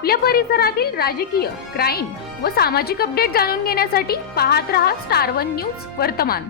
आपल्या परिसरातील राजकीय क्राईम व सामाजिक अपडेट जाणून घेण्यासाठी पाहत रहा स्टार वन न्यूज वर्तमान.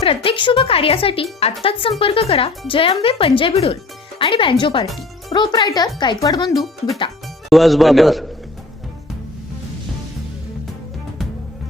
प्रत्येक शुभ कार्यासाठी आत्ताच संपर्क करा जय अंबे पंजाबी डोल आणि बँजो पार्टी. प्रोपरायटर गायकवाड बंधू विटा बाबर धन्यवाद.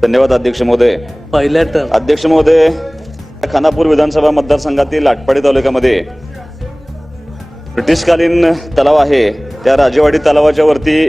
धन्यवाद अध्यक्ष महोदय. पहिल्या टर्म अध्यक्ष महोदय खानापूर विधानसभा मतदारसंघातील आटपाडी तालुक्यामध्ये ब्रिटिशकालीन तलाव आहे. त्या राजेवाडी तलावाच्या वरती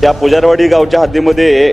त्या पुजारवाडी गावच्या हद्दीमध्ये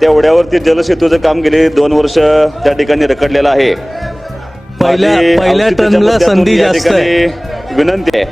त्या ओढ्यावरती जलसेतूचं काम गेले दोन वर्ष त्या ठिकाणी रखडलेलं आहे. पहिल्या पहिल्या टर्मला संधी जास्त आहे. विनंती आहे.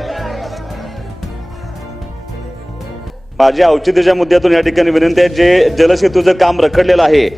माझ्या औचित्याच्या मुद्द्यातून या ठिकाणी विनंती आहे जे जलसेतूचं काम रखडलेलं आहे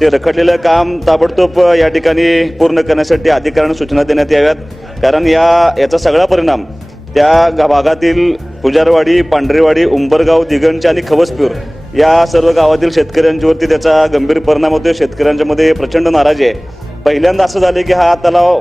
ते रखडलेलं काम ताबडतोब या ठिकाणी पूर्ण करण्यासाठी अधिकाऱ्यांना सूचना देण्यात याव्यात. कारण या याचा सगळा परिणाम त्या भागातील पुजारवाडी पांढरेवाडी उंबरगाव दिगंज आणि खवसपूर या सर्व गावातील शेतकऱ्यांच्यावरती त्याचा गंभीर परिणाम होतो शेतकऱ्यांच्या मध्ये प्रचंड नाराजी आहे. पहिल्यांदा असं झालं की हा तलाव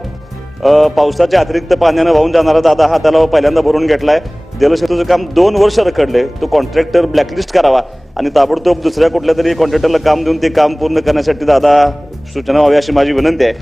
पावसाच्या अतिरिक्त पाण्यानं वाहून जाणारा दादा हा तलाव पहिल्यांदा भरून घेतलाय. जलसेतूचं काम दोन वर्ष रखडले. तो कॉन्ट्रॅक्टर ब्लॅकलिस्ट करावा आणि ताबडतोब दुसऱ्या कुठल्या तरी कॉन्ट्रॅक्टरला काम देऊन ते काम पूर्ण करण्यासाठी दादा सूचना व्हावी अशी माझी विनंती आहे.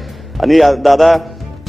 आणि या- दादा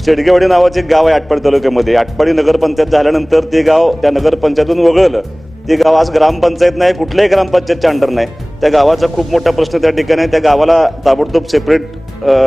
शेडगेवाडी नावाचे एक गाव आहे आटपाडी तालुक्यामध्ये. आटपाडी नगरपंचायत झाल्यानंतर ते गाव त्या नगरपंचायतून वगळलं. ते गाव आज ग्रामपंचायत नाही कुठल्याही ग्रामपंचायतच्या अंडर नाही. त्या गावाचा खूप मोठा प्रश्न त्या ठिकाणी त्या गावाला ताबडतोब सेपरेट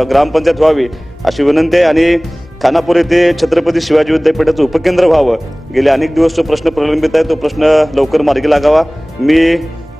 ग्रामपंचायत व्हावी अशी विनंती आहे. आणि खानापूर येथे छत्रपती शिवाजी विद्यापीठाचं उपकेंद्र व्हावं. गेले अनेक दिवस तो प्रश्न प्रलंबित आहे. तो प्रश्न लवकर मार्गी लागावा. मी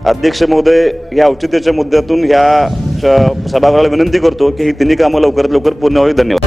अध्यक्ष महोदय या औचित्याच्या मुद्द्यातून ह्या सभागृहाला विनंती करतो की ही तिन्ही कामं लवकरात लवकर पूर्ण व्हावी. धन्यवाद.